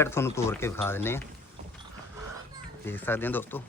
ਵੈੜ ਤੁਹਾਨੂੰ ਤੋੜ ਕੇ ਵਿਖਾ ਦਿੰਨੇ ਆ ਦੇਖ ਸਕਦੇ ਹੋ ਦੋਸਤੋ।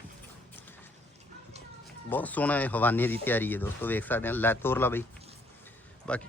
ਬਹੁਤ ਸੋਹਣਾ ਇਹ ਹਵਾਨੇ ਦੀ ਤਿਆਰੀ ਹੈ ਦੋਸਤੋ, ਵੇਖ ਸਕਦੇ ਆ ਲੈ ਤੋਰ ਲਾ ਬਈ। ਬਾਕੀ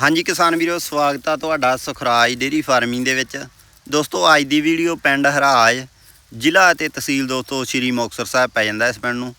ਹਾਂਜੀ ਕਿਸਾਨ ਵੀਰੋ, ਸਵਾਗਤ ਆ ਤੁਹਾਡਾ ਸੁਖਰਾਜ ਡੇਰੀ ਫਾਰਮਿੰਗ ਦੇ ਵਿੱਚ। ਦੋਸਤੋ, ਅੱਜ ਦੀ ਵੀਡੀਓ ਪਿੰਡ ਹਰਾਜ ਜ਼ਿਲ੍ਹਾ ਅਤੇ ਤਹਿਸੀਲ ਦੋਸਤੋ ਸ਼੍ਰੀ ਮੁਕਤਸਰ ਸਾਹਿਬ ਪੈ ਜਾਂਦਾ ਇਸ ਪਿੰਡ ਨੂੰ।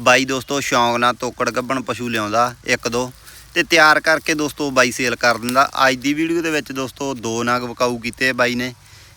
ਬਾਈ ਦੋਸਤੋ, ਸ਼ੌਂਕ ਨਾਲ ਤੋਕੜ ਗੱਬਣ ਪਸ਼ੂ ਲਿਆਉਂਦਾ, ਇੱਕ ਦੋ। ਤੇ ਤਿਆਰ ਕਰਕੇ ਦੋਸਤੋ ਬਾਈ ਸੇਲ ਕਰ ਦਿੰਦਾ। ਅੱਜ ਦੀ ਵੀਡੀਓ ਦੇ ਵਿੱਚ ਦੋਸਤੋ ਦੋ ਨਾਗ ਵਿਕਾਊ ਕੀਤੇ ਬਾਈ ਨੇ।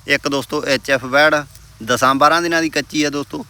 ਇੱਕ ਦੋਸਤੋ ਐਫ ਵੈੜ 10 12 ਦਿਨਾਂ ਦੀ ਕੱਚੀ ਆ ਦੋਸਤੋ।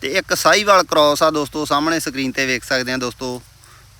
ਤੇ ਇੱਕ ਸਾਈਵਾਲ ਕ੍ਰਾਸ ਆ ਦੋਸਤੋ, ਸਾਹਮਣੇ ਸਕਰੀਨ ਤੇ ਵੇਖ ਸਕਦੇ ਆ ਦੋਸਤੋ।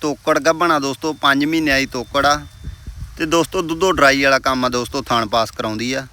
ਤੋਕੜ ਗੱਭਣਾ ਦੋਸਤੋ 5 ਮਹੀਨਿਆਂ ਦੀ ਤੋਕੜ ਆ। ਤੇ ਦੋਸਤੋ, ਦੁੱਧੋ ਡਰਾਈ ਵਾਲਾ ਕੰਮ ਆ ਦੋਸਤੋ, ਥਾਣ ਪਾਸ ਕਰਾਉਂਦੀ ਆ।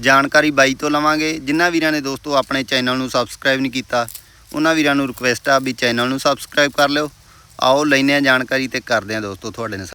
ਜਾਣਕਾਰੀ ਬਾਈ ਤੋਂ ਲਵਾਂਗੇ। ਜਿਨ੍ਹਾਂ ਵੀਰਾਂ ਨੇ ਦੋਸਤੋ ਆਪਣੇ ਚੈਨਲ ਨੂੰ ਸਬਸਕ੍ਰਾਈਬ ਨਹੀਂ ਕੀਤਾ, ਉਹਨਾਂ ਵੀਰਾਂ ਨੂੰ ਰਿਕੁਐਸਟ ਆ ਵੀ ਚੈਨਲ ਨੂੰ ਸਬਸਕ੍ਰਾਈਬ ਕਰ ਲਿਓ। ਆਓ ਲੈਨੇ ਆ ਜਾਣਕਾਰੀ ਤੇ ਕਰਦੇ ਆ ਦੋਸਤੋ ਤੁਹਾਡੇ ਨਾਲ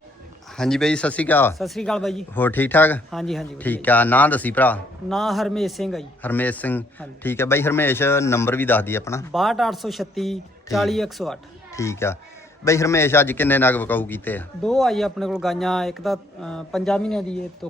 ਹਾਂਜੀ ਬਾਈ ਸਤਿ ਸ਼੍ਰੀ ਅਕਾਲ। ਸਤਿ ਸ੍ਰੀ ਅਕਾਲ ਬਾਈ ਜੀ। ਹੋਰ ਠੀਕ ਠਾਕ? ਹਾਂਜੀ ਹਾਂਜੀ ਵਧੀਆ। ਠੀਕ ਆ। ਨਾਂ ਦੱਸੀ ਭਰਾ? ਜੀ। ਨਾਂ ਹਰਮੇਸ਼ ਸਿੰਘ ਆ ਜੀ। ਹਰਮੇਸ਼ ਸਿੰਘ। ਹਾਂਜੀ। ਠੀਕ ਆ ਬਾਈ ਹਰਮੇਸ਼ ਨੰਬਰ ਵੀ ਦੱਸ ਦੀ ਆਪਣਾ। 62836 40108 ਠੀਕ। ਆ। ਬਾਈ ਹਰਮੇਸ਼ ਅੱਜ ਕਿੰਨੇ ਨਗ ਵਿਕਾਊ ਕੀਤੇ ਆ? ਦੋ ਆ ਜੀ ਆਪਣੇ ਕੋਲ ਗਾਈਆਂ ਇੱਕ ਤਾਂ ਅਹ, ਪੰਜਾਂ ਮਹੀਨਿਆਂ ਦੀ ਇਹ ਤੋਂ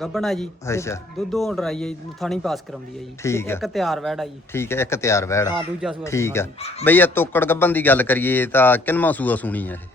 ਗੱਭਣ ਆ ਜੀ। ਤੇ ਅੱਛਾ। ਦੁੱਧੋਂ ਡਰਾਈ ਹੈ ਜੀ ਥਾਣੀ ਪਾਸ ਕਰਾਉਂਦੀ ਹੈ ਜੀ। ਤੇ ਠੀਕ ਆ। ਇੱਕ ਤਿਆਰ ਵੈੜ ਆ ਜੀ। ਠੀਕ ਹੈ ਇੱਕ ਤਿਆਰ ਵੈੜ ਹਾਂ ਦੂਜਾ ਸੂਆ ਠੀਕ ਆ। ਬਈ ਇਹ ਤੋਕੜ ਗੱਬਨ ਦੀ ਗੱਲ ਕਰੀਏ ਤਾਂ ਕਿੰਨਵਾਂ ਸੂਆ ਸੁਣੀ ਆ ਇਹ।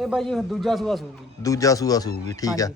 ਇਹ ਬਾਈ ਜੀ ਦੂਜਾ ਸੂਆ ਸੂਗੀ। ਦੂਜਾ ਸੂਆ ਸੂਗੀ ਠੀਕ ਆ।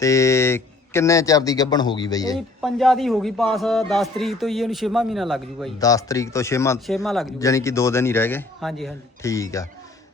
ਤੇ ਕਿੰਨੇ ਚਿਰ ਦੀ ਗੱਬਨ ਹੋ ਗਈ ਬਈ ਇਹ? ਪੰਜਾਂ ਦੀ ਹੋ ਗਈ ਪਾਸ 10 ਤਰੀਕ ਤੋਂ ਜੀ ਇਹਨੂੰ 6ਵਾਂ ਮਹੀਨਾ ਲੱਗ ਜੂਗਾ ਜੀ। 10 ਤਰੀਕ ਤੋਂ 6ਵਾਂ 6ਵਾਂ ਲੱਗ ਜੂਗਾ। ਜਾਨੀ ਕਿ 2 ਦਿਨ ਹੀ ਰਹਿ ਗਏ? ਹਾਂਜੀ ਹਾਂਜੀ। ਠੀਕ ਆ।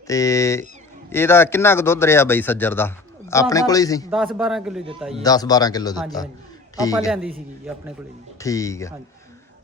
ਤੇ ਇਹਦਾ ਕਿੰਨਾ ਕੁ ਦੁੱਧ ਰਿਹਾ ਬਈ ਸੱਜਰ ਦਾ? ਆਪਣੇ ਕੋਲ ਹੀ ਸੀ? 10 12 ਕਿਲੋ ਦਿੱਤਾ ਜੀ। 10 12 ਕਿਲੋ ਦਿੱਤਾ। ਆਪਾਂ ਲਿਆਂਦੀ ਸੀਗੀ ਜੀ ਆਪਣੇ ਕੋਲੇ ਜੀ। ਠੀਕ ਆ। ਹਾਂਜੀ।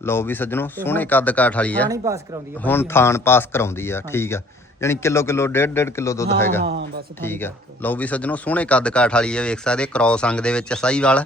ਲਓ ਵੀ ਸੱਜਣੋ ਸੋਹਣੇ ਕੱਦ ਕਾਠ ਵਾਲੀ ਆ। ਥਾਣੀ ਪਾਸ ਕਰਾਉਂਦੀ ਹੈ ਹੁਣ ਥਾਣ ਪਾਸ ਕਰਾਉਂਦੀ ਆ ਠੀਕ ਆ। ਜਾਨੀ ਕਿਲੋ ਕਿਲੋ ਡੇਢ ਡੇਢ ਕਿਲੋ ਦੁੱਧ ਹਾਂ ਹੈਗਾ। ਹਾਂ ਬਸ ਠੀਕ ਆ। ਲਓ ਵੀ ਸੱਜਣੋ ਸੋਹਣੇ ਕੱਦ ਕਾਠ ਵਾਲੀ ਆ ਵੇਖ ਸਕਦੇ ਕ੍ਰੋਸ ਅੰਗ ਦੇ ਵਿੱਚ ਸਾਈਵਾਲ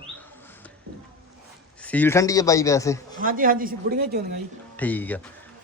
ਸੀਲ ਠੰਡੀ ਆ ਬਾਈ ਵੈਸੇ। ਹਾਂਜੀ ਹਾਂਜੀ ਸੀ ਬੁੜੀਆਂ ਚੋਂਦੀਆਂ ਜੀ। ਠੀਕ ਆ।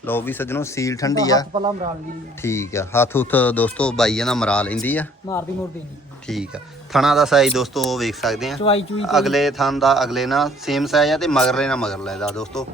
ਲਓ ਵੀ ਸੱਜਣੋ ਸੀਲ ਠੰਡੀ ਆ। ਹੱਥ ਪੱਲਾ ਮਰਾਲ ਦੀ ਠੀਕ ਆ। ਹੱਥ ਹੁੱਥ ਦੋਸਤੋ ਬਾਈ ਇਹਨਾਂ ਮਰਾ ਲੈਂਦੀ ਆ। ਮਾਰਦੀ ਮੋਰਦੀ ਨਹੀਂ। ਠੀਕ ਆ। ਥਣਾ ਦਾ ਸਾਈਜ਼ ਦੋਸਤੋ ਵੇਖ ਸਕਦੇ ਆ। ਚੂਈ ਅਗਲੇ ਥਣ ਦਾ ਅਗਲੇ ਨਾਲ ਸੇਮ ਸਾਈਜ਼ ਆ ਤੇ ਮਗਰਲੇ ਨਾਲ ਮਗਰਲੇ ਦਾ ਦੋਸਤੋ।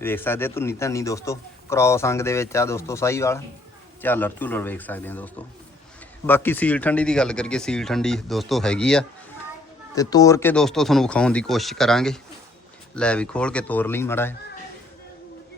ਵੇਖ ਸਕਦੇ ਆ ਧੁੰਨੀ ਧੰਨੀ ਦੋਸਤੋ। ਕ੍ਰੋਸ ਅੰਗ ਦੇ ਵਿੱਚ ਆ ਦੋਸਤੋ ਸਾਈਵਾਲ ਝਾਲਰ ਝੂਲਰ ਵੇਖ ਸਕਦੇ ਆ ਦੋਸਤੋ। ਬਾਕੀ ਸੀਲ ਠੰਡੀ ਦੀ ਗੱਲ ਕਰੀਏ ਸੀਲ ਠੰਡੀ ਦੋਸਤੋ ਹੈਗੀ ਆ। ਤੇ ਤੋੜ ਕੇ ਦੋਸਤੋ ਤੁਹਾਨੂੰ ਵਿਖਾਉਣ ਦੀ ਕੋਸ਼ਿਸ਼ ਕਰਾਂਗੇ। ਲੈ ਵੀ ਖੋਲ ਕੇ ਤੋੜ ਲਈ ਮੜਾ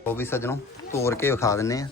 ਉਹ ਵੀ ਸੱਜਣੋ ਤੋੜ ਕੇ ਵਿਖਾ ਦਿੰਨੇ ਆ।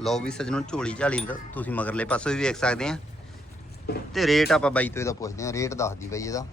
ਲਓ ਵੀ ਸੱਜਣੋ ਝੋਲੀ ਝਾਲੀ ਦਾ ਤੁਸੀਂ ਮਗਰਲੇ ਪਾਸੇ ਵੀ ਵੇਖ ਸਕਦੇ ਆ। ਤੇ ਰੇਟ ਆਪਾਂ ਬਾਈ ਤੋਂ ਇਹਦਾ ਪੁੱਛਦੇ ਆ ਰੇਟ ਦੱਸ ਦੀ ਬਾਈ ਇਹਦਾ।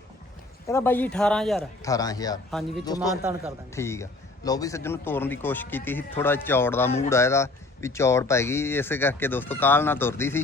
ਇਹਦਾ ਬਾਈ ਜੀ 18000 18000 ਹਾਂਜੀ ਵਿੱਚ ਦੋਸਤੋ- ਮਾਨ ਤਾਨ ਕਰ ਦਾਂਗੇ। ਠੀਕ ਆ। ਲਓ ਵੀ ਸੱਜਣ ਨੂੰ ਤੋਰਨ ਦੀ ਕੋਸ਼ਿਸ਼ ਕੀਤੀ ਸੀ ਥੋੜਾ ਚੌੜ ਦਾ ਮੂਡ ਆ ਇਹਦਾ ਵੀ ਚੌੜ ਪੈ ਗਈ। ਇਸੇ ਕਰਕੇ ਦੋਸਤੋ ਕਾਲ ਨਾਲ ਤੁਰਦੀ ਸੀ।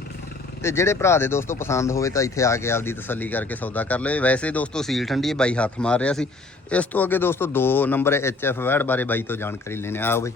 ਤੇ ਜਿਹੜੇ ਭਰਾ ਦੇ ਦੋਸਤੋ ਪਸੰਦ ਹੋਵੇ ਤਾਂ ਇੱਥੇ ਆ ਕੇ ਆਪਦੀ ਤਸੱਲੀ ਕਰਕੇ ਸੌਦਾ ਕਰ ਲਓ। ਵੈਸੇ ਦੋਸਤੋ ਸੀਲ ਠੰਡੀ ਹੈ, ਬਾਈ ਹੱਥ ਮਾਰ ਰਿਹਾ ਸੀ। ਇਸ ਤੋਂ ਅੱਗੇ ਦੋਸਤੋ ਦੋ ਨੰਬਰ ਐਚ ਐਫ ਵੈੜ ਬਾਰੇ ਬਾਈ ਤੋਂ ਜਾਣਕਾਰੀ ਲੈਣੇ ਆਓ ਬਈ।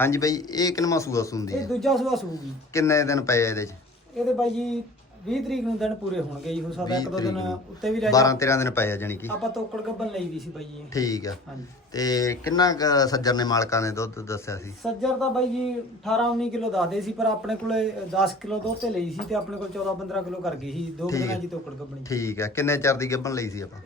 ਹਾਂਜੀ ਬਾਈ ਇਹ ਕਿੰਨਾ ਮਸੂਸ ਹੁੰਦੀ ਇਹ ਹੈ? ਦੂਜਾ ਸੂਆ ਸੂਗੀ। ਕਿੰਨੇ ਦਿਨ ਪਏ ਆ ਇਹਦੇ ਚ? ਇਹਦੇ ਬਾਈ ਜੀ 20 ਤਰੀਕ ਨੂੰ ਦਿਨ ਪੂਰੇ ਹੋਣਗੇ ਜੀ ਹੋ ਸਕਦਾ ਇੱਕ ਦੋ 20 ਦਿਨ ਨੂੰ। ਉੱਤੇ ਵੀ ਰਹਿ 12 ਜਾ 13 ਦਿਨ ਪਏ ਆ ਜਾਨੀ ਕਿ। ਆਪਾਂ ਤੋਕੜ ਗੱਬਨ ਲਈ ਦੀ ਸੀ ਬਾਈ ਜੀ। ਠੀਕ ਆ। ਹਾਂਜੀ। ਤੇ ਕਿੰਨਾ ਕੁ ਸੱਜਰ ਨੇ ਮਾਲਕਾਂ ਨੇ ਦੁੱਧ ਦੱਸਿਆ ਸੀ? ਸੱਜਰ ਦਾ ਬਾਈ ਜੀ 18 19 ਕਿਲੋ ਦੱਸਦੇ ਸੀ ਪਰ ਆਪਣੇ ਕੋਲੇ 10 ਕਿਲੋ ਦੁੱਧ ਤੇ ਲਈ ਸੀ ਤੇ ਆਪਣੇ ਕੋਲ 14 15 ਕਿਲੋ ਕਰ ਗਈ ਸੀ। ਦੋ ਠੀਕ। ਦਿਨਾਂ। ਜੀ ਤੋਕੜ ਗੱਬਣੀ ਠੀਕ ਆ। ਕਿੰਨੇ ਚਿਰ ਦੀ ਗੱਭਣ ਲਈ ਸੀ ਆਪਾਂ?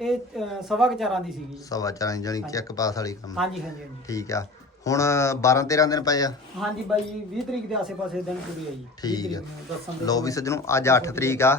ਇਹ ਸਵਾ ਕੁ ਚਾਰਾਂ ਦੀ ਸੀਗੀ। ਸਵਾ ਚਾਰਾਂ ਜਾਨੀ ਚੈੱਕ ਪਾਸ ਵਾਲੀ ਕੰਮ। ਹਾਂਜੀ ਹਾਂਜੀ ਹਾਂਜੀ। ਠੀਕ ਆ। ਹੁਣ 12 13 ਦਿਨ ਪਏ ਆ। ਹਾਂਜੀ ਬਾਈ ਜੀ 20 ਤਰੀਕ ਦੇ ਆਸੇ-ਪਾਸੇ ਦਿਨ ਪੂਰੀ ਆਈ ਠੀਕ ਆ। ਦੱਸਣ ਦੇ ਲੋ ਵੀ ਸੱਜਣੋ ਅੱਜ 8 ਤਰੀਕ ਆ।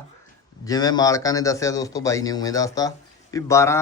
ਜਿਵੇਂ ਮਾਲਕਾਂ ਨੇ ਦੱਸਿਆ ਦੋਸਤੋ ਬਾਈ ਨੇ ਉਵੇਂ ਦੱਸਤਾ ਵੀ 12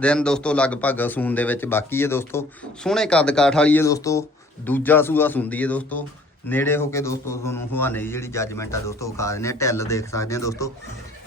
ਦਿਨ ਦੋਸਤੋ ਲਗਭਗ ਸੂਨ ਦੇ ਵਿੱਚ ਬਾਕੀ ਹੈ ਦੋਸਤੋ। ਸੋਹਣੇ ਕੱਦ ਕਾਠ ਵਾਲੀ ਹੈ ਦੋਸਤੋ। ਦੂਜਾ ਸੂਆ ਸੁੰਦੀ ਹੈ ਦੋਸਤੋ। ਨੇੜੇ ਹੋ ਕੇ ਦੋਸਤੋ ਤੁਹਾਨੂੰ ਹਵਾਨੇ ਦੀ ਜਿਹੜੀ ਜੱਜਮੈਂਟ ਆ ਦੋਸਤੋ ਖਾ ਦਿੰਦੇ ਆ। ਢਿੱਲ ਦੇਖ ਸਕਦੇ ਆ ਦੋਸਤੋ।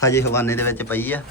ਹਜੇ ਹਵਾਨੇ ਦੇ ਵਿੱਚ ਪਈ ਆ।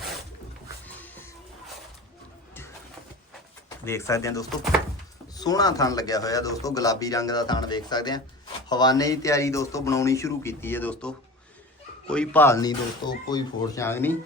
ਦੇਖ ਸਕਦੇ ਆ ਦੋਸਤੋ। ਸੋਹਣਾ ਥਣ ਲੱਗਿਆ ਹੋਇਆ ਦੋਸਤੋ, ਗੁਲਾਬੀ ਰੰਗ ਦਾ ਥਣ ਵੇਖ ਸਕਦੇ ਆ। ਹਵਾਨੇ ਦੀ ਤਿਆਰੀ ਦੋਸਤੋ, ਬਣਾਉਣੀ ਸ਼ੁਰੂ ਕੀਤੀ ਹੈ ਦੋਸਤੋ। ਕੋਈ ਭਾਲ ਨਹੀਂ ਦੋਸਤੋ, ਕੋਈ ਫੋੜ ਚਾਂਗ ਨਹੀਂ,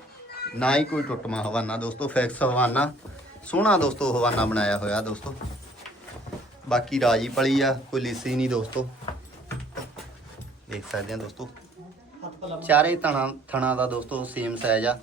ਨਾ ਹੀ ਕੋਈ ਟੁੱਟਮਾ ਹਵਾਨਾ ਦੋਸਤੋ ਫਿਕਸ ਹਵਾਨਾ। ਸੋਹਣਾ ਦੋਸਤੋ, ਹਵਾਨਾ ਬਣਾਇਆ ਹੋਇਆ ਦੋਸਤੋ। ਬਾਕੀ ਰਾਜੀ ਪਲੀ ਆ, ਕੋਈ ਲੀਸੀ ਨਹੀਂ ਦੋਸਤੋ। ਦੇਖ ਸਕਦੇ ਆ ਦੋਸਤੋ। ਚਾਰੇ ਥਣਾ ਥਣਾ ਦਾ ਦੋਸਤੋ ਸੇਮ ਸਾਈਜ਼ ਆ।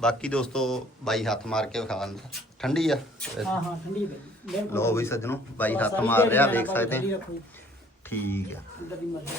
ਬਾਕੀ ਦੋਸਤੋ, ਬਾਈ ਹੱਥ ਮਾਰ ਕੇ ਵਿਖਾ ਦਿੰਦਾ। ਠੰਡੀ ਆ। ਹਾਂ ਹਾਂ ਠੰਡੀ ਬਿਲਕੁਲ। ਲੋ ਵੀ ਸੱਜਣੋ ਬਾਈ ਹੱਥ ਮਾਰ ਰਿਹਾ ਦੇਖ ਸਕਦੇ ਆ ਠੀਕ ਆ। ਇੱਧਰ ਦੀ ਮਰਜ਼ੀ।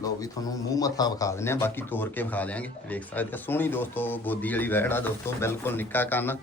ਲੋ ਵੀ ਤੁਹਾਨੂੰ ਮੂੰਹ ਮੱਥਾ ਵਿਖਾ ਦਿੰਨੇ ਆ ਬਾਕੀ ਤੋੜ ਕੇ ਵਿਖਾ ਲਿਆਂਗੇ। ਵੇਖ ਸਕਦੇ ਆ ਸੋਹਣੀ ਦੋਸਤੋ ਬੋਦੀ ਵਾਲੀ ਵਹਿੜ ਆ ਦੋਸਤੋ ਬਿਲਕੁਲ ਨਿੱਕਾ ਕੰਨ।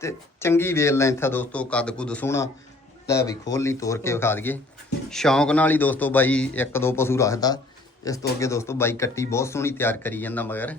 ਤੇ ਚੰਗੀ ਵੇਲ ਲੈਂਥ ਆ ਦੋਸਤੋ ਕੱਦ ਕੁੱਦ ਸੋਹਣਾ। ਲੈ ਵੀ ਖੋਲ ਲਈ ਤੋੜ ਕੇ ਵਿਖਾ ਦਈਏ। ਸ਼ੌਂਕ ਨਾਲ ਹੀ ਦੋਸਤੋ ਬਾਈ ਇੱਕ ਦੋ ਪਸ਼ੂ ਰੱਖਦਾ। ਇਸ ਤੋਂ ਅੱਗੇ ਦੋਸਤੋ ਬਾਈ ਕੱਟੀ ਬਹੁਤ ਸੋਹਣੀ ਤਿਆਰ ਕਰੀ ਜਾਂਦਾ ਮਗਰ।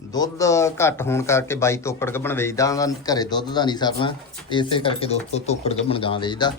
ਦੁੱਧ ਘੱਟ ਹੋਣ ਕਰਕੇ ਬਾਈ ਤੋਕੜ ਗੱਭਣ ਵੇਚਦਾ ਦਾ ਘਰੇ ਦੁੱਧ ਦਾ ਨਹੀਂ ਸਰਨਾ। ਇਸੇ ਕਰਕੇ ਦੋਸਤੋ ਤੋਕੜ ਗੱਭਣ ਗਾਂ ਵੇਚਦਾ।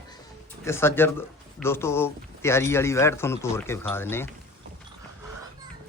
ਤੇ ਸੱਜਰ ਦੋਸਤੋ ਤਿਆਰੀ ਵਾਲੀ ਵਹਿੜ ਤੁਹਾਨੂੰ ਤੋੜ ਕੇ ਵਿਖਾ ਦਿੰਨੇ ਆ।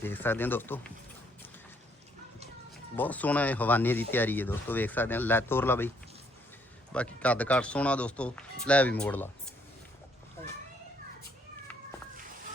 ਦੇਖ ਸਕਦੇ ਹੋ ਦੋਸਤੋ। ਬਹੁਤ ਸੋਹਣਾ ਇਹ ਹਵਾਨੇ ਦੀ ਤਿਆਰੀ ਹੈ ਦੋਸਤੋ, ਵੇਖ ਸਕਦੇ ਆ। ਲੈ ਤੋਰ ਲਾ ਬਈ। ਬਾਕੀ ਕੱਦ ਘੱਟ ਸੋਹਣਾ ਦੋਸਤੋ, ਲੈ ਵੀ ਮੋੜ ਲਾ।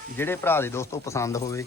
ਜਿਹੜੇ ਭਰਾ ਦੇ ਦੋਸਤੋ ਪਸੰਦ ਹੋਵੇ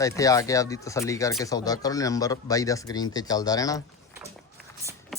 ਤਾਂ ਇੱਥੇ ਆ ਕੇ ਆਪਦੀ ਤਸੱਲੀ ਕਰਕੇ ਸੌਦਾ ਕਰੋ। ਨੰਬਰ ਬਾਈ ਦਾ ਸਕਰੀਨ ਤੇ ਚੱਲਦਾ ਰਹਿਣਾ।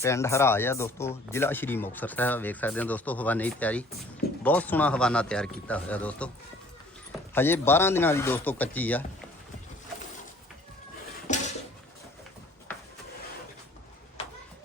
ਪਿੰਡ ਹਰਾਜ ਆ ਦੋਸਤੋ, ਜ਼ਿਲ੍ਹਾ ਸ਼੍ਰੀ ਮੁਕਤਸਰ ਸਾਹਿਬ। ਵੇਖ ਸਕਦੇ ਹੋ ਦੋਸਤੋ ਹਵਾਨੇ ਦੀ ਤਿਆਰੀ। ਬਹੁਤ ਸੋਹਣਾ ਹਵਾਨਾ ਤਿਆਰ ਕੀਤਾ ਹੋਇਆ ਦੋਸਤੋ। ਹਜੇ 12 ਦਿਨਾਂ ਦੀ ਦੋਸਤੋ ਕੱਚੀ ਆ।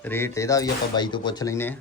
ਰੇਟ ਇਹਦਾ ਵੀ ਆਪਾਂ ਬਾਈ ਤੋਂ ਪੁੱਛ ਲੈਨੇ ਆ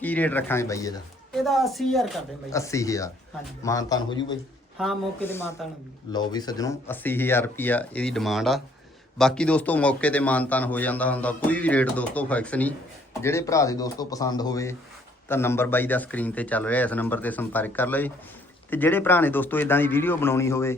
ਕੀ ਰੇਟ ਰੱਖਾਂਗੇ ਬਾਈ ਇਹਦਾ? ਇਹਦਾ 80000 ਕਰਦੇ ਬਾਈ। 80000 ਹਾਂਜੀ। ਮਾਨਤਾਨ ਹੋ ਜੂ ਬਾਈ। ਹਾਂ ਮੌਕੇ ਤੇ ਮਾਤਾ ਨੂੰ ਲਓ ਵੀ ਸੱਜਣੋ 80000 ਰੁਪਿਆ ਇਹਦੀ ਡਿਮਾਂਡ ਆ। ਬਾਕੀ ਦੋਸਤੋ ਮੌਕੇ ਤੇ ਮਾਨਤਾਨ ਹੋ ਜਾਂਦਾ ਹੁੰਦਾ। ਕੋਈ ਵੀ ਰੇਟ ਦੋਸਤੋ ਫਿਕਸ ਨਹੀਂ। ਜਿਹੜੇ ਭਰਾ ਦੇ ਦੋਸਤੋ ਪਸੰਦ ਹੋਵੇ ਤਾਂ ਨੰਬਰ ਬਾਈ ਦਾ ਸਕਰੀਨ ਤੇ ਚੱਲ ਰਿਹਾ। ਇਸ ਨੰਬਰ ਤੇ ਸੰਪਰਕ ਕਰ ਲਓ ਜੀ। ਤੇ ਜਿਹੜੇ ਭਰਾ ਨੇ ਦੋਸਤੋ ਇਦਾਂ ਦੀ ਵੀਡੀਓ ਬਣਾਉਣੀ ਹੋਵੇ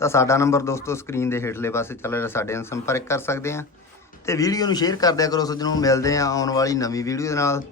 ਤਾਂ ਸਾਡਾ ਨੰਬਰ ਦੋਸਤੋ ਸਕਰੀਨ ਦੇ ਹੇਠਲੇ ਪਾਸੇ ਚੱਲ ਰਿਹਾ। ਸਾਡੇ ਨਾਲ ਸੰਪਰਕ ਕਰ ਸਕਦੇ ਆ। ਤੇ ਵੀਡੀਓ ਨੂੰ ਸ਼ੇਅਰ ਕਰ ਦਿਆ ਕਰੋ ਸੱਜਣੋ। ਮਿਲਦੇ ਆ ਆਉਣ ਵਾਲੀ ਨਵੀਂ ਵੀਡੀਓ ਦੇ ਨਾਲ।